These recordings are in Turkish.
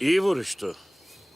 İyi vuruştu.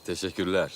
Teşekkürler.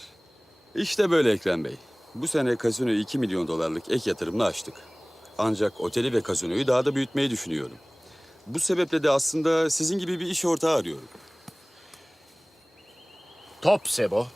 İşte böyle Ekrem Bey. Bu sene kasinoyu 2 milyon dolarlık ek yatırımla açtık. Ancak oteli ve kasinoyu daha da büyütmeyi düşünüyorum. Bu sebeple de aslında sizin gibi bir iş ortağı arıyorum. Top Sebo.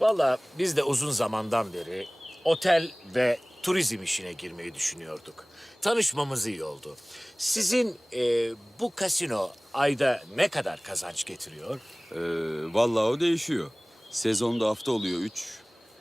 Vallahi biz de uzun zamandan beri otel ve turizm işine girmeyi düşünüyorduk. Tanışmamız iyi oldu. Sizin e, bu kasino ayda ne kadar kazanç getiriyor? Ee, vallahi o değişiyor. Sezonda hafta oluyor 3,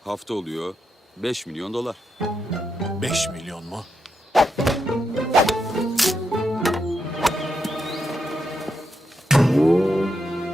hafta oluyor 5 milyon dolar. 5 milyon mu?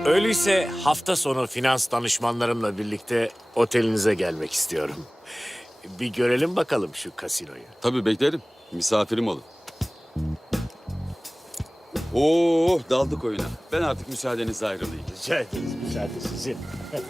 Öyleyse hafta sonu finans danışmanlarımla birlikte otelinize gelmek istiyorum. Bir görelim bakalım şu kasinoyu. Tabii beklerim. Misafirim olun. Oo daldık oyuna. Ben artık müsaadenizle ayrılayım. Rica ederiz, müsaade sizin.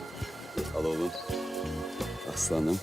Al oğlum. Aslanım.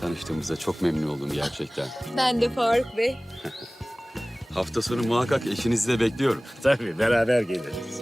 Tanıştığımıza çok memnun oldum gerçekten. Ben de Faruk Bey. Hafta sonu muhakkak eşinizi de bekliyorum. Tabii beraber geliriz.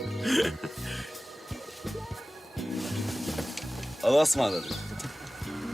Allah'a ısmarladık.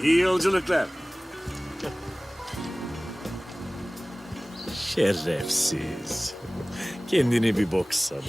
İyi yolculuklar. Şerefsiz. Kendini bir bok sanıyor.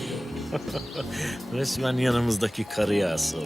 Resmen yanımızdaki karıya asıldı.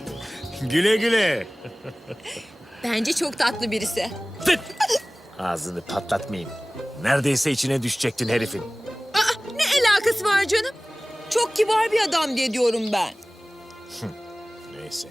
Güle güle. Bence çok tatlı birisi. Tık! Ağzını patlatmayın. Neredeyse içine düşecektin herifin. Aa, ne alakası var canım? Çok kibar bir adam diye diyorum ben. Neyse.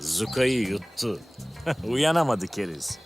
Zuka'yı yuttu. Uyanamadı keriz.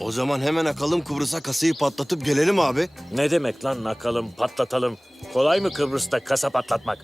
O zaman hemen akalım Kıbrıs'a kasayı patlatıp gelelim abi. Ne demek lan nakalım, patlatalım. Kolay mı Kıbrıs'ta kasa patlatmak?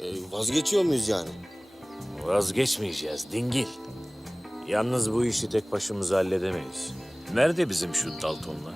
Ee, vazgeçiyor muyuz yani? Vazgeçmeyeceğiz dingil. Yalnız bu işi tek başımıza halledemeyiz. Nerede bizim şu Daltonlar?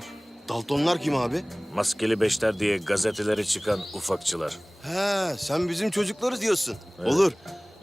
Daltonlar kim abi? Maskeli beşler diye gazetelere çıkan ufakçılar. He, sen bizim çocuklarız diyorsun. Olur.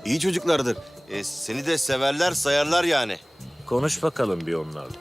İyi çocuklardır. Ee, seni de severler, sayarlar yani. Konuş bakalım bir onlarla.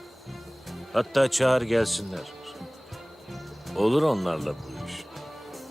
Hatta çağır gelsinler. Olur onlarla bu iş.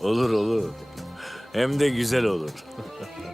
Olur olur. Hem de güzel olur.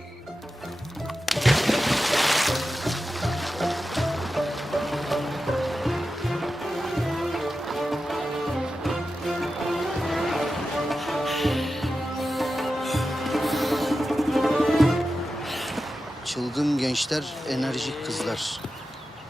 gençler, enerjik kızlar.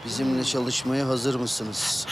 Bizimle çalışmaya hazır mısınız?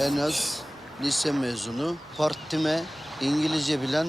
En az lise mezunu, partime, İngilizce bilen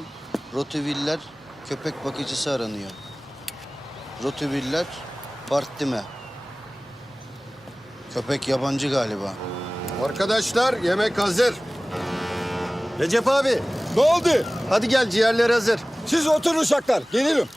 Rottweiler köpek bakıcısı aranıyor. Rottweiler, partime. Köpek yabancı galiba. Arkadaşlar yemek hazır. Recep abi. Ne oldu? Hadi gel ciğerler hazır. Siz oturun uşaklar. Gelirim.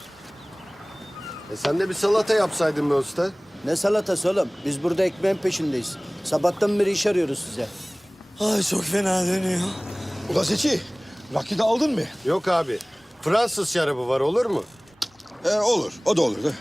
E sen de bir salata yapsaydın be usta. Ne salatası oğlum? Biz burada ekmeğin peşindeyiz. Sabahtan beri iş arıyoruz size. Ay çok fena dönüyor. Ula Seçi, rakı da aldın mı? Yok abi. Fransız şarabı var olur mu? E, olur, o da olur. da.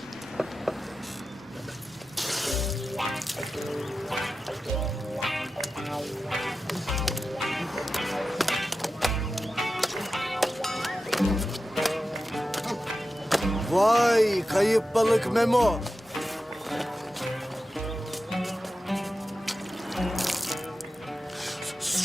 Vay kayıp balık Memo.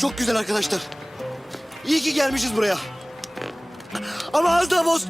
Çok güzel arkadaşlar. İyi ki gelmişiz buraya. Ama az daha boz.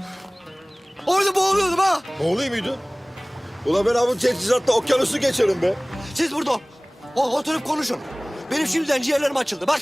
Orada boğuluyordum ha. Boğuluyor muydu? Ula ben abi teçhizatla okyanusu geçerim be. Siz burada o, oturup konuşun. Benim şimdiden ciğerlerim açıldı bak.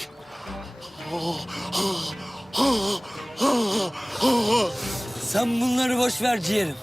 Sen bunları boş ver ciğerim.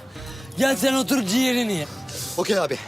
Gel sen otur ciğerini ye. Okey abi.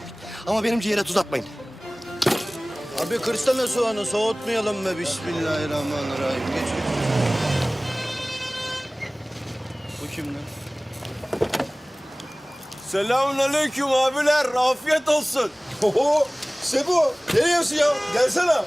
Ama benim ciğere tuz atmayın. Abi kırsana soğanı soğutmayalım be. Bismillahirrahmanirrahim. Geç geç. Bu kim lan? Selamun aleyküm abiler. Afiyet olsun. Oho, Sebo. Ne yiyorsun ya? Gelsene.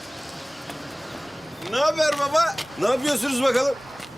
Ne haber baba? Ne yapıyorsunuz bakalım?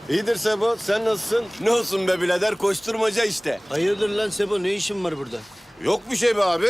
İyidir Sebo. Sen nasılsın? Ne olsun be birader koşturmaca işte. Hayırdır lan Sebo? Ne işin var burada? Yok bir şey be abi.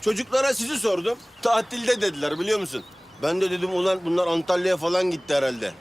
Çocuklara sizi sordum. Tatilde dediler biliyor musun? Ben de dedim ulan bunlar Antalya'ya falan gitti herhalde.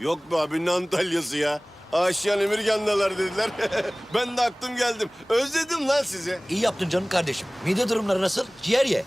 Yok be abi ne Antalya'sı ya. Aşiyan Emirgan'dalar dediler. ben de aklım geldim. Özledim lan sizi. İyi yaptın canım kardeşim. Mide durumları nasıl? Ciğer ye.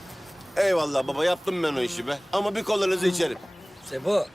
Eyvallah baba yaptım ben o işi be. Ama bir kolanızı içerim. Sebo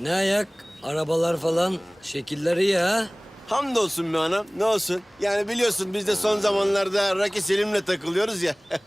ne ayak? Arabalar falan şekilleri ya. Hamdolsun be anam. Ne olsun? Yani biliyorsun biz de son zamanlarda Raki Selim'le takılıyoruz ya.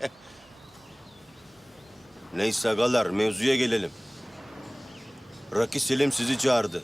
Neyse agalar mevzuya gelelim. Raki Selim sizi çağırdı.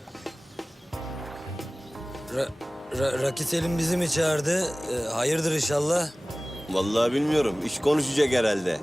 Ra, Ra- Raki Selim bizi mi çağırdı? Ee, hayırdır inşallah. Vallahi bilmiyorum. İş konuşacak herhalde.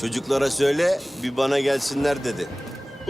Çocuklara söyle bir bana gelsinler dedi.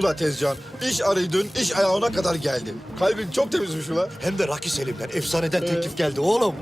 Ula Tezcan, iş arıydın, iş ayağına kadar geldi. Kalbin çok temizmiş ula. Hem de Raki Selim'den efsaneden teklif geldi oğlum.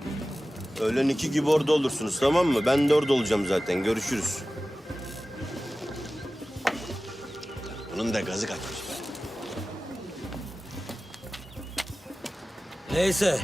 Öğlen iki gibi orada olursunuz tamam mı? Ben de orada olacağım zaten. Görüşürüz. Bunun da gazı kaçmış. Neyse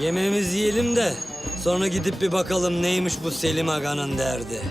yemeğimizi yiyelim de sonra gidip bir bakalım neymiş bu Selim Aga'nın derdi.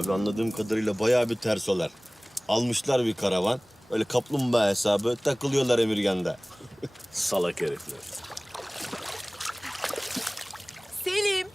Abi anladığım kadarıyla bayağı bir tersolar. Almışlar bir karavan. Öyle kaplumbağa hesabı takılıyorlar Emirgan'da. Salak herifler. Selim.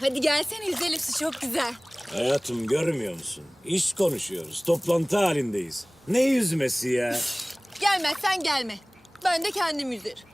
Hadi gelsene yüzelim su çok güzel. Hayatım görmüyor musun? İş konuşuyoruz. Toplantı halindeyiz. Ne yüzmesi ya? Gelmezsen gelme. Ben de kendim yüzerim.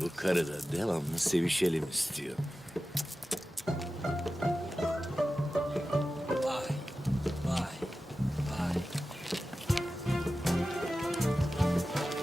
Bu karı da devamlı sevişelim istiyor.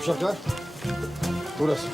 Uşaklar, burası.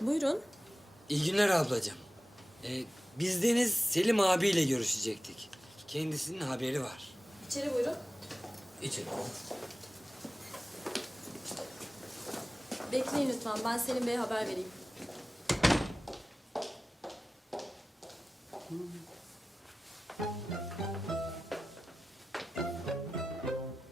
Buyurun. İyi günler ablacığım. Ee, biz Deniz Selim abiyle görüşecektik. Kendisinin haberi var. İçeri buyurun. İçin. Bekleyin lütfen. Ben Selim Bey'e haber vereyim.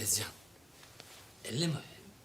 Tezcan. Elleme.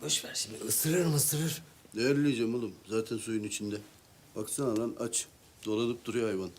Boş ver şimdi ısırır mı ısırır. Değerleyeceğim oğlum. Zaten suyun içinde. Baksana lan aç. Dolanıp duruyor hayvan.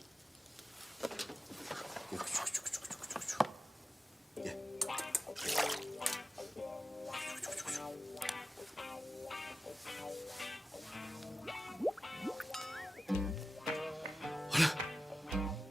Ana!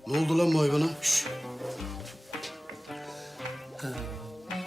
Ne oldu lan bu hayvana? Şş.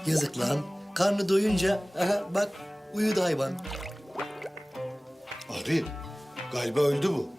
Yazık lan. Karnı doyunca aha, bak uyudu hayvan. Abi, galiba öldü bu.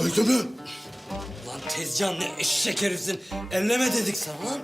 Öldü mü? Lan Tezcan ne eşek herifsin. Elleme dedik sana lan.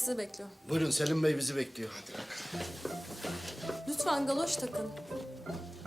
Sizi bekliyor. Buyurun Selim Bey bizi bekliyor. Lütfen galoş takın.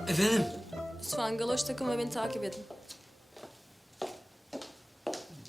Efendim? Lütfen galoş takın ve beni takip edin.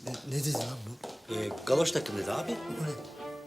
Ne, ne dedi lan bu? Ee, galoş takım dedi abi.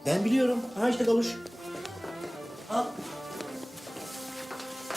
Ben biliyorum. Ha işte galoş. Al.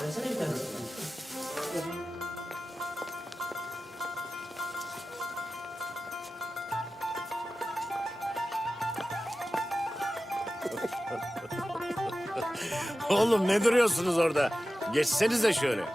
Versene bir tane. Oğlum ne duruyorsunuz orada? Geçsenize şöyle.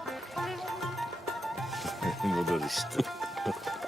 Budur işte.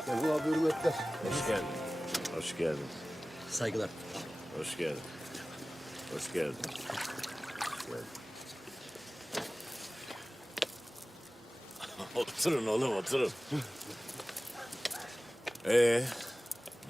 Bu abi hürmetler. Hoş geldin. Hoş geldin. Saygılar. Hoş geldin. Hoş geldin. Hoş geldin. oturun oğlum oturun. Ee,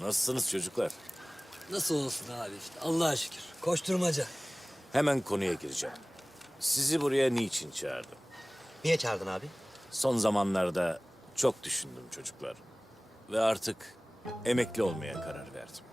nasılsınız çocuklar? Nasıl olsun abi işte Allah'a şükür. Koşturmaca. Hemen konuya gireceğim. Sizi buraya niçin çağırdım? Niye çağırdın abi? Son zamanlarda çok düşündüm çocuklar. Ve artık emekli olmaya karar verdim.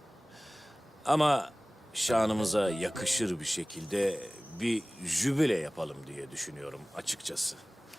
Ama şanımıza yakışır bir şekilde bir jübile yapalım diye düşünüyorum açıkçası.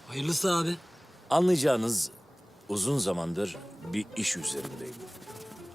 Hayırlısı abi. Anlayacağınız Uzun zamandır bir iş üzerindeyim.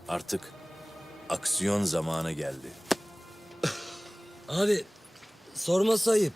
Artık aksiyon zamanı geldi. Abi sorması ayıp.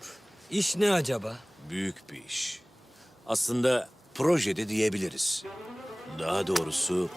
İş ne acaba? Büyük bir iş. Aslında projede diyebiliriz. Daha doğrusu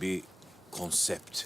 bir konsept.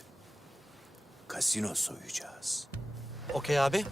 Kasino soyacağız. Okey abi.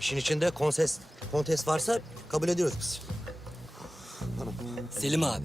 İşin içinde konses, kontes varsa kabul ediyoruz biz. Selim abi.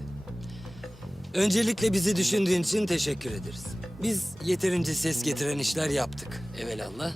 Öncelikle bizi düşündüğün için teşekkür ederiz. Biz yeterince ses getiren işler yaptık evelallah.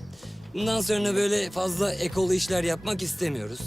Bundan sonra böyle fazla ekolu işler yapmak istemiyoruz.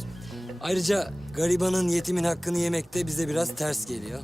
Ayrıca garibanın yetimin hakkını yemek de bize biraz ters geliyor.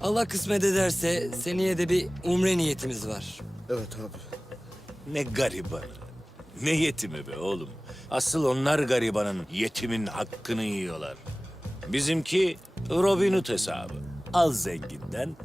Allah kısmet ederse seneye de bir umre niyetimiz var. Evet abi. Ne garibanı, ne yetimi be oğlum. Asıl onlar garibanın, yetimin hakkını yiyorlar. Bizimki Robin Hood hesabı. Al zenginden,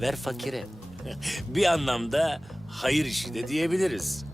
ver fakire. bir anlamda hayır işi de diyebiliriz.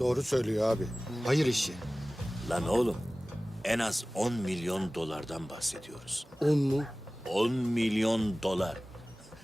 Doğru söylüyor abi. Hayır işi. Lan oğlum, en az 10 milyon dolardan bahsediyoruz. On mu? 10 milyon dolar.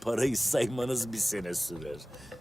Parayı saymanız bir sene sürer.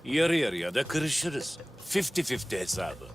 Yarı yarıya da kırışırız. Fifty fifty hesabı.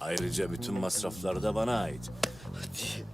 Ayrıca bütün masraflar da bana ait. Hadi.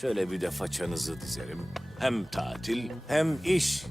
Şöyle bir de façanızı dizerim. Hem tatil hem iş.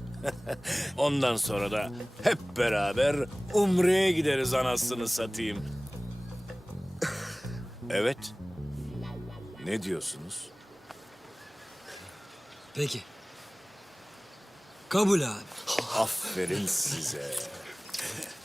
Ondan sonra da hep beraber Umre'ye gideriz anasını satayım. Evet. Ne diyorsunuz? Peki. Kabul abi. Aferin size.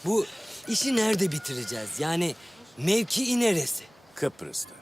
Bu işi nerede bitireceğiz? Yani mevkii neresi? Kıbrıs'ta.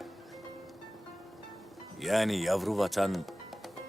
Yani yavru vatan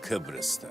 Kıbrıs'ta.